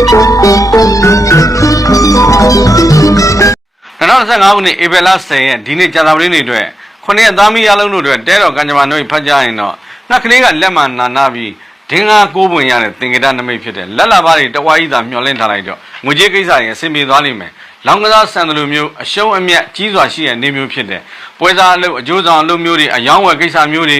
2025ခုနှစ်ဧပြီလ10ရက်ဒီနေ့ကြာသပတေးနေ့အတွက်ခုနှစ်ရက်သားမီးအလုံးတို့အတွက်တဲတော်ကံကြမ္မာတို့ဖတ်ကြရင်တော့နှက်ကလေးကလက်မှန်နာနာပြီးဒင်္ဂါကိုးပွင့်ရတဲ့သင်္ကေတနမိတ်ဖြစ်တဲ့လက်လာပါးတွေတဝါကြီးသာမျောလင့်ထားလိုက်တော့ငွေကြေးကိစ္စရင်အဆင်ပြေသွားလိမ့်မယ်။လောင်ကစားဆန်တလူမျိုးအရှုံးအမြတ်ကြီးစွာရှိတဲ့နေမျိုးဖြစ်တဲ့ပွဲစားအလုပ်အကျိုးဆောင်အလုပ်မျိုးတွေအယောင်းဝယ်ကိစ္စမျိုးတွေ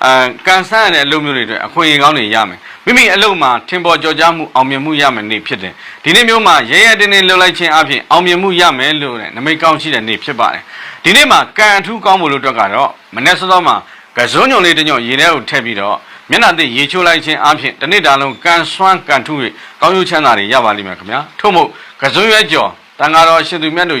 အဲကန်ဆန်းရတဲ့အလုပ်မျိုးတွေအတွက်အခွင့်အရေးကောင်းတွေရမယ်။မိမိအလုပ်မှာထင်ပေါ်ကျော်ကြားမှုအောင်မြင်မှုရမယ်နေ့ဖြစ်တယ်။ဒီနေ့မျိုးမှာရဲရဲတင်းတင်းလှုပ်လိုက်ခြင်းအပြင်အောင်မြင်မှုရမယ်လို့တဲ့နမိတ်ကောင်းရှိတဲ့နေ့ဖြစ်ပါတယ်။ဒီနေ့မှာကံအထူးကောင်းမှုလို့အတွက်ကတော့မနေ့စောစောမှာကစုံညုံလေးတစ်ညုံရေထဲကိုထည့်ပြီးတော့မျက်နှာသိရေချိုးလိုက်ခြင်းအပြင်တစ်နေ့တာလုံးကန်ဆွမ်းကန်ထု၍ကောင်းကျိုးချမ်းသာတွေရပါလိမ့်မယ်ခင်ဗျာထို့မို့ကစုံရွက်ကျော်တန်ဃာတော်ရှင်သူမြတ်တို့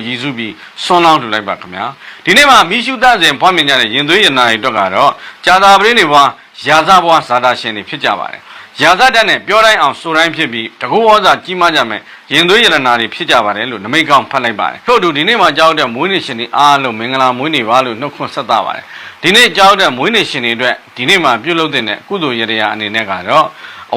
ရည်စုပြီးဆွမ်းလောင်းထူလိုက်ပါခင်ဗျာ ဒီနေ့မှာမိရှုတစဉ်ဖွင့်မြင်ကြတဲ့ရင်သွေးရနာတွေအတွက်ကတော့ကြာသာပရင်းတွေဘွားရာဇဘွားဇာတာရှင်တွေဖြစ်ကြပါတယ်ရာဇတတ်နဲ့ပြောတိုင်းအောင်ဆိုတိုင်းဖြစ်ပြီးတကူဝေါဇာကြီးမားကြမယ်ရင်သွေးရတနာတွေဖြစ်ကြပါတယ်လို့နမိတ်ကောင်းဖတ်လိုက်ပါတယ်ထို့အတူဒီနေ့မှာကြောက်တဲ့မွေးနေ့ရှင်တွေအားလုံးမင်္ဂလာမွေးနေ့ပါလို့နှုတ်ခွန်းဆက်သပါတယ်ဒီနေ့ကြောက်တဲ့မွေးနေ့ရှင်တွေအတွက်ဒီနေ့မှာပြုလုပ်တဲ့ကုသိုလ်ရတရားအနေနဲ့ကတော့အ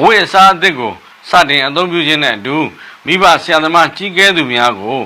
ဝိအစားအသစ်ကိုစတင်အသုံးပြုခြင်းနဲ့အတူမိဘဆရာသမားကြီးကဲသူများကို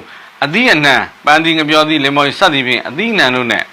အသီးအနှံပန်းသီးငပြောသီးလေမော်စသည်ဖြင့်အသီးအနှံတို့နဲ့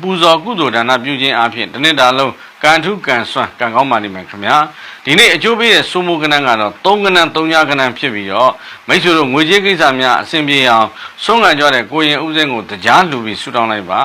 ပူဇော်ကုသိုလ်ဒါနပြုခြင်းအပြင်တစ်နှစ်တာလုံး ကံထုကံဆွမ်းကံကောင်းပါလိမ့်မယ်ခင်ဗျာဒီနေ့အကျိုးပေးတဲ့စိုးမိုးကဏ္ဍကတော့၃ကဏ္ဍ၃ညကဏ္ဍဖြစ်ပြီးတော့မိတ်ဆွေတို့ငွေကြေးကိစ္စများအဆင်ပြေအောင်ဆုံးခံကြတဲ့ကိုရင်ဦးစင်းကိုတရားလူပြီးဆူတောင်းလိုက်ပါ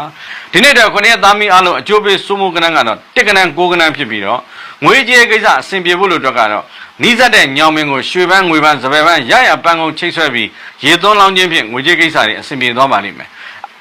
ဒီနေ့တော့ခုနှစ်သားမီးအားလုံးအကျိုးပေးစိုးမိုးကဏ္ဍကတော့တစ်ကဏ္ဍ၉ကဏ္ဍဖြစ်ပြီးတော့ငွေကြေးကိစ္စအဆင်ပြေဖို့လို့အတွက်ကတော့နီးစပ်တဲ့ညောင်မင်းကိုရွှေပန်းငွေပန်းစပယ်ပန်းရရပန်းကုန်ချိတ်ဆွဲပြီးရေသွန်းလောင်းခြင်းဖြင့်ငွေကြေးကိစ္စတွေအဆင်ပြေသွားပါလိမ့်မယ်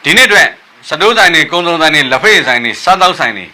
ဒီနေ့အတွက်စတိုးဆိုင်တွေကုန်းစုံဆိုင်တွေလက်ဖက်ဆိုင်တွေစားတောက်ဆိုင်တွေ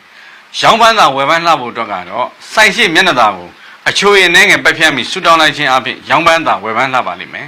ရောင်းပန်းသာဝယ်ပန်းလှဖို့အတွက်ကတော့စိုက်ရှိမျက်နှာသာကိုအချိုရင်နဲ့ငယ်ပက်ဖြတ်ပြီးဆူတောင်းလိုက်ခြင်းအပြင်ရောင်းပန်းသာဝယ်ပန်းလှပါလိမ့်မယ်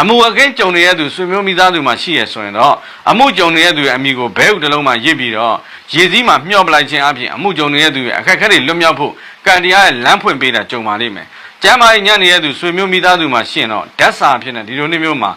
အမှုအကင်းကြုံနေတဲ့သူဆွေမျိုးမိသားစုမှာရှိရဆိုရင်တော့အမှုကြုံနေတဲ့သူရဲ့အမိကိုဘဲဥတစ်လုံးမှာရစ်ပြီးတော့ရည်စည်းမှာမျှော့ပလိုက်ခြင်းအပြင်အမှုကြုံနေတဲ့သူရဲ့အခက်အခဲတွေလွတ်မြောက်ဖို့ကံတရားရဲ့လမ်းဖွင့်ပေးတာကြုံပါလိမ့်မယ်ကျမ်းမာရေးညံ့နေတဲ့သူဆွေမျိုးမိသားစုမှာရှိရင်တော့ဓာတ်စာဖြစ်နေဒီလိုနေ့မျိုးမှာ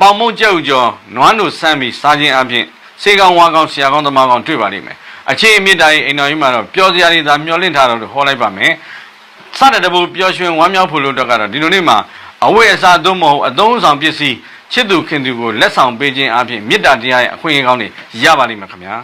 ပေါင်မုတ်ကြက်ဥကျော်နွားတို့ဆမ်းပြီးစားခြင်းအပြင်စေကောင်ဝါကောင်ဆရာကောင်သမားကောင်တွေ့ပါလိမ့်မယ် အခြေအမြင့်တိုင်းအိမ်တော်ကြီးမှာတော့ပျော်စရာတွေသာမျောလင့်ထားတော့ဟောလိုက်ပါမယ်စတဲ့တဘူပျော်ရွှင်ဝမ်းမြောက်ဖို့လို့တော့ကတော့ဒီလိုနေ့မှာအဝိအစားသို့မဟုတ်အသုံးဆောင်ပစ္စည်းချစ်သူခင်သူကိုလက်ဆောင်ပေးခြင်းအပြင်မေတ္တာတရားရဲ့အခွင့်အရေးကောင်းတွေရပါလိမ့်မယ်ခင်ဗျာ